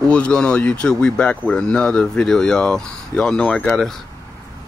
What's going on YouTube? We back with another video, y'all. Y'all know I gotta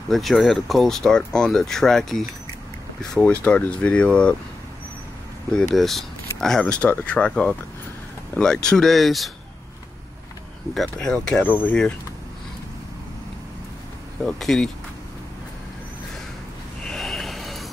let y'all have a cold start on the trackie before we start this video up. Look at this. I haven't started the Trackhawk in like two days. Got the Hellcat over here. Hell Kitty.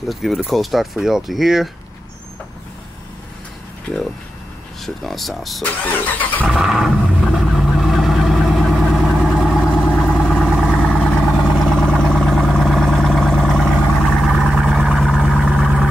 Let's give it a cold start for y'all to hear. Yo, shit gonna sound so good.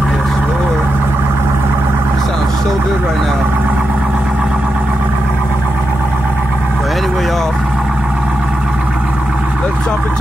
Yes, Lord. It sounds so good right now. But anyway, y'all,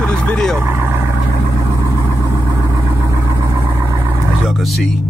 into this video. As y'all can see,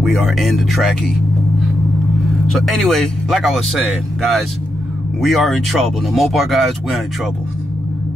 we are in the trackie. So anyway, like I was saying, guys, we are in trouble. The Mopar guys, we're in trouble.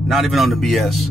Not even on the BS.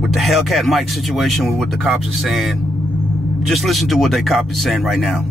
With the Hellcat Mike situation, with what the cops are saying, just listen to what they cop is saying right now.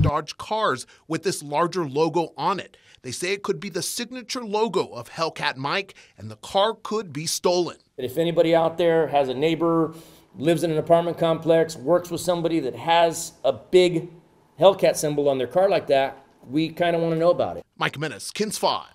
Dodge cars with this larger logo on it. They say it could be the signature logo of Hellcat Mike, and the car could be stolen. But if anybody out there has a neighbor, lives in an apartment complex, works with somebody that has a big Hellcat symbol on their car like that, we kind of want to know about it. Mike Menace, Kins 5.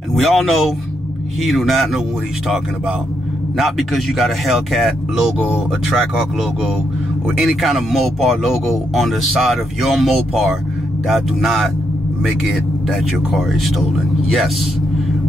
And we all know he do not know what he's talking about. Not because you got a Hellcat logo, a Trackhawk logo, or any kind of Mopar logo on the side of your Mopar that do not make it that your car is stolen. Yes,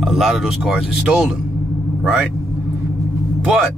a lot of those cars is stolen, right? But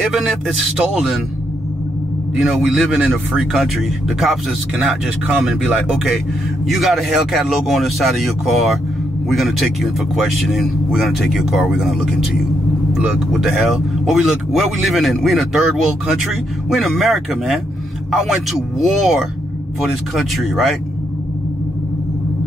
even if it's stolen, you know, we living in a free country. The cops just cannot just come and be like, okay, you got a Hellcat logo on the side of your car. We're gonna take you in for questioning. We're gonna take your car. We're gonna look into you. Look, what the hell? What we look? Where we living in? We in a third world country. We in America, man. I went to war for this country, right?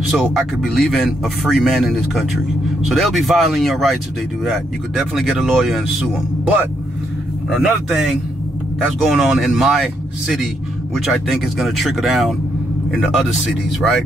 So I could be leaving a free man in this country. So they'll be violating your rights if they do that. You could definitely get a lawyer and sue them. But another thing that's going on in my city, which I think is going to trickle down in the other cities, right?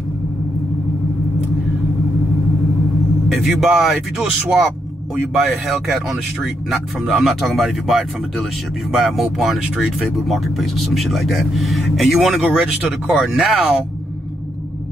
If you buy, if you do a swap or you buy a Hellcat on the street, not from the, I'm not talking about if you buy it from a dealership. You buy a Mopar on the street, Facebook Marketplace or some shit like that, and you want to go register the car, now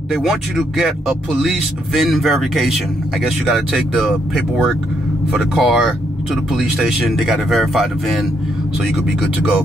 they want you to get a police VIN verification. I guess you got to take the paperwork for the car to the police station. They got to verify the VIN so you could be good to go.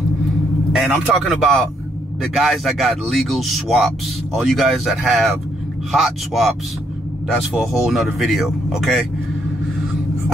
And I'm talking about the guys that got legal swaps. All you guys that have hot swaps, that's for a whole nother video, okay?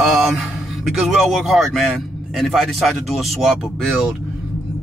Um, because we all work hard, man. And if I decide to do a swap or build,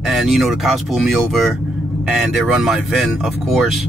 and you know the cops pull me over and they run my VIN, of course,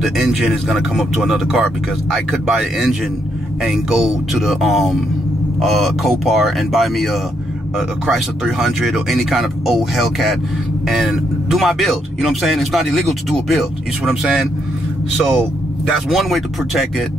the engine is gonna come up to another car because I could buy an engine and go to the um uh Copart and buy me a a, Chrysler 300 or any kind of old Hellcat and do my build. You know what I'm saying? It's not illegal to do a build. You see what I'm saying? So that's one way to protect it.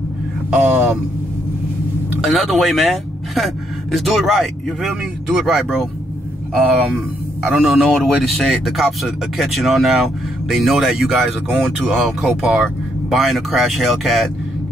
Um, another way, man, is do it right. You feel me? Do it right, bro. Um, I don't know no other way to say it. The cops are, are catching on now. They know that you guys are going to um, Copart, buying a crash Hellcat,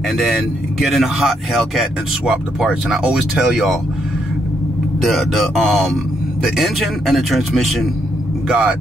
and then getting a hot Hellcat and swap the parts. And I always tell y'all, the the um the engine and the transmission got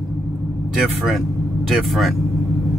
different different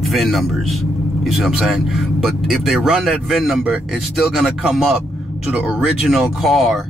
VIN numbers. You see what I'm saying? But if they run that VIN number, it's still gonna come up to the original car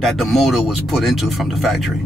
that the motor was put into from the factory.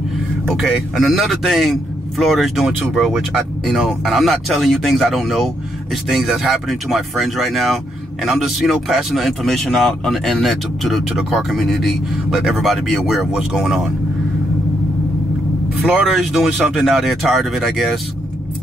Okay? And another thing Florida is doing too, bro, which I, you know, and I'm not telling you things I don't know. It's things that's happening to my friends right now. And I'm just, you know, passing the information out on the internet to, to the to the car community, let everybody be aware of what's going on. Florida is doing something now. They're tired of it, I guess,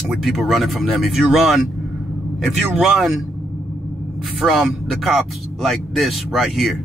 with people running from them. If you run, if you run from the cops like this right here.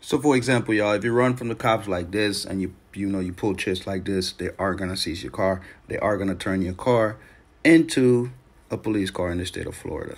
So for example, y'all, if you run from the cops like this and you you know you pull chits like this, they are gonna seize your car. They are gonna turn your car into a police car in the state of Florida.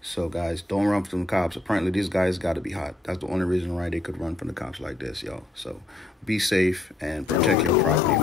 So guys, don't run from the cops. Apparently these guys gotta be hot. That's the only reason why they could run from the cops like this, y'all. So be safe and protect your property.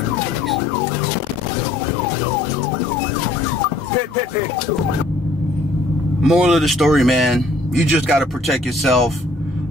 Moral of the story, man, you just gotta protect yourself.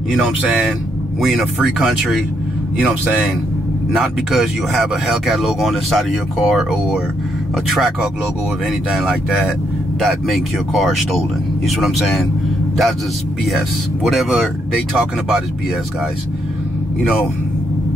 You know what I'm saying? We in a free country. You know what I'm saying? Not because you have a Hellcat logo on the side of your car or a Trackhawk logo or anything like that that make your car stolen. You see what I'm saying? That's just BS. Whatever they talking about is BS, guys. You know,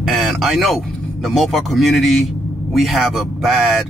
and I know the Mopar community, we have a bad,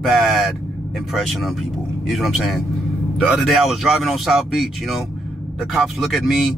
bad impression on people. You know what I'm saying? The other day I was driving on South Beach, you know, the cops look at me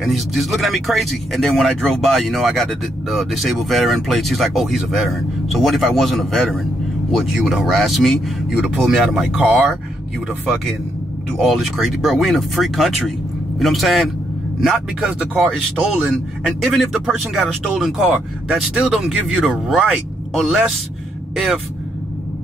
and he's just looking at me crazy. And then when I drove by, you know, I got the, the disabled veteran plates. He's like, oh, he's a veteran. So what if I wasn't a veteran? Would you would harass me? You would have pulled me out of my car? You would have fucking do all this crazy, bro. We in a free country. You know what I'm saying? Not because the car is stolen, and even if the person got a stolen car, that still don't give you the right, unless if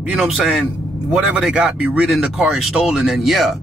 you know what I'm saying, whatever they got be written the car is stolen, then yeah.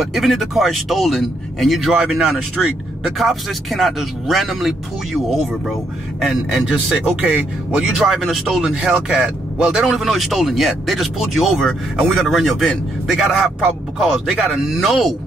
But even if the car is stolen and you're driving down the street, the cops just cannot just randomly pull you over, bro, and and just say, okay, well you're driving a stolen Hellcat. Well, they don't even know it's stolen yet. They just pulled you over and we're gonna run your VIN. They gotta have probable cause. They gotta know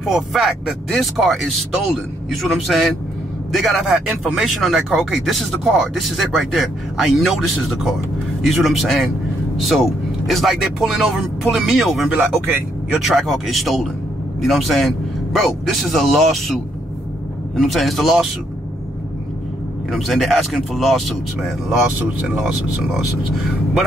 for a fact that this car is stolen. You see what I'm saying? They gotta have information on that car. Okay, this is the car. This is it right there. I know this is the car. You see what I'm saying? So it's like they're pulling over, pulling me over and be like, okay, your Trackhawk is stolen. You know what I'm saying? Bro, this is a lawsuit. You know what I'm saying? It's a lawsuit. You know what I'm saying? They're asking for lawsuits, man. Lawsuits and lawsuits and lawsuits. But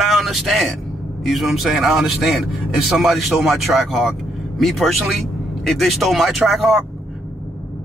I understand. You know what I'm saying? I understand. If somebody stole my track Trackhawk, me personally, if they stole my track Trackhawk,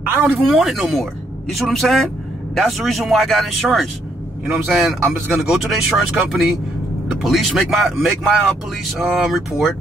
I don't even want it no more. You see what I'm saying? That's the reason why I got insurance. You know what I'm saying? I'm just gonna go to the insurance company. The police make my make my uh, police um, report.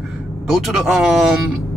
Go to the um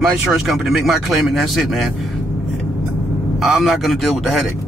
my insurance company, make my claim, and that's it, man. I'm not gonna deal with the headache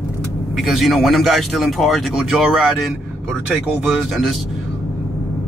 because you know when them guys steal stealing cars, they go joyriding, go to takeovers, and just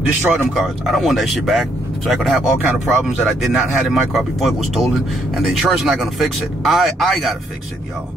destroy them cars. I don't want that shit back. So I could have all kind of problems that I did not have in my car before it was stolen, and the insurance not gonna fix it. I I gotta fix it, y'all.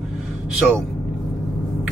So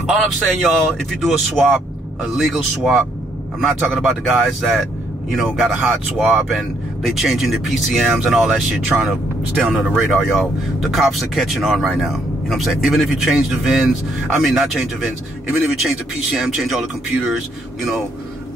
all I'm saying, y'all, if you do a swap, a legal swap, I'm not talking about the guys that you know got a hot swap and they changing the PCMs and all that shit, trying to stay under the radar, y'all. The cops are catching on right now. You know what I'm saying? Even if you change the VINs, I mean, not change the VINs, even if you change the PCM, change all the computers, you know,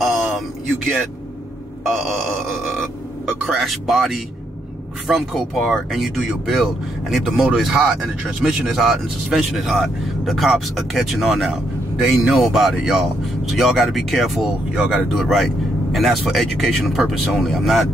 um, you get a, a, a, crash body from Copart and you do your build. And if the motor is hot and the transmission is hot and suspension is hot, the cops are catching on now. They know about it, y'all. So y'all got to be careful. Y'all got to do it right. And that's for educational purpose only. I'm not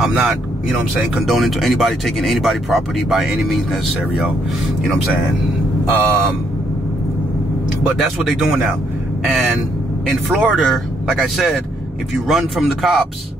I'm not, you know what I'm saying, condoning to anybody taking anybody property by any means necessary, yo. You know what I'm saying? Um, but that's what they're doing now. And in Florida, like I said, if you run from the cops,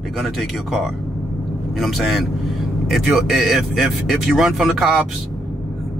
they're gonna take your car. You know what I'm saying? If you if if if you run from the cops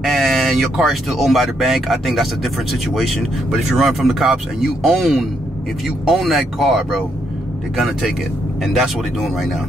and your car is still owned by the bank, I think that's a different situation. But if you run from the cops and you own, if you own that car, bro, they're gonna take it. And that's what they're doing right now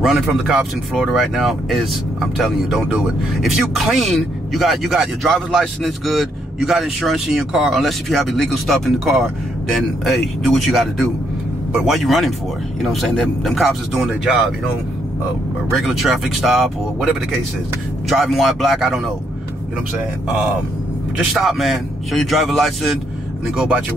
running from the cops in Florida right now is, I'm telling you, don't do it. If you clean, you got you got your driver's license good, you got insurance in your car, unless if you have illegal stuff in the car, then hey, do what you got to do. But what you running for? You know what I'm saying? Them, them cops is doing their job, you know, a, a, regular traffic stop or whatever the case is. Driving white, black, I don't know. You know what I'm saying? Um, just stop, man. Show your driver license and then go about your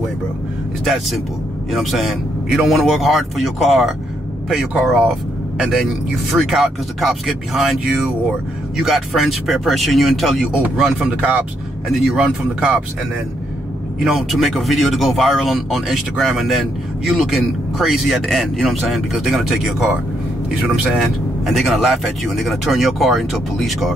way, bro. It's that simple. You know what I'm saying? You don't want to work hard for your car, pay your car off, and then you freak out because the cops get behind you or you got friends pressuring you and tell you oh run from the cops and then you run from the cops and then you know to make a video to go viral on, on instagram and then you looking crazy at the end you know what i'm saying? Because they're gonna take your car. You see what i'm saying? And they're gonna laugh at you and they're gonna turn your car into a police car.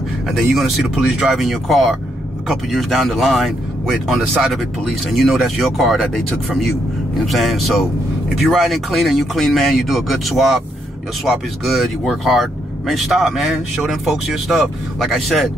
And then you're gonna see the police driving your car a couple years down the line with on the side of it police and you know that's your car that they took from you. You know what i'm saying? So if you're riding clean and you clean man you do a good swap your swap is good, you work hard, man, stop, man. Show them folks your stuff. Like I said,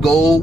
go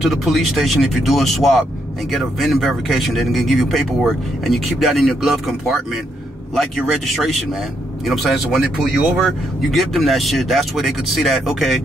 to the police station if you do a swap and get a VIN verification. They're gonna give you paperwork and you keep that in your glove compartment like your registration, man. You know what I'm saying? So when they pull you over, you give them that shit. That's where they could see that, okay,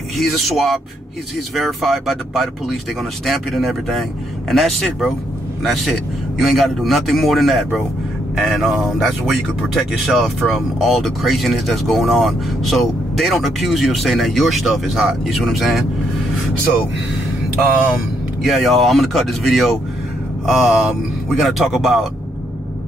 he's a swap. He's he's verified by the by the police. They're gonna stamp it and everything. And that's it, bro. And that's it. You ain't gotta do nothing more than that, bro and um, that's the way you could protect yourself from all the craziness that's going on. So they don't accuse you of saying that your stuff is hot. You see what I'm saying? So, um, yeah, y'all, I'm gonna cut this video. Um, we're gonna talk about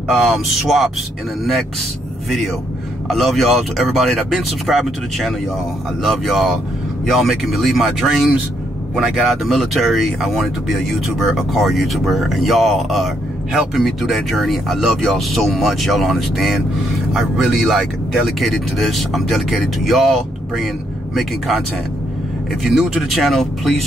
um, swaps in the next video. I love y'all to everybody that been subscribing to the channel, y'all. I love y'all. Y'all making me leave my dreams. When I got out of the military, I wanted to be a YouTuber, a car YouTuber, and y'all are helping me through that journey. I love y'all so much. Y'all understand. I really like dedicated to this. I'm dedicated to y'all bringing, making content. If you're new to the channel, please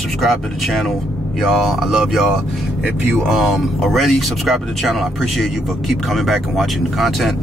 subscribe to the channel y'all i love y'all if you um already subscribe to the channel i appreciate you but keep coming back and watching the content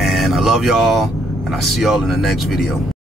and i love y'all and i see y'all in the next video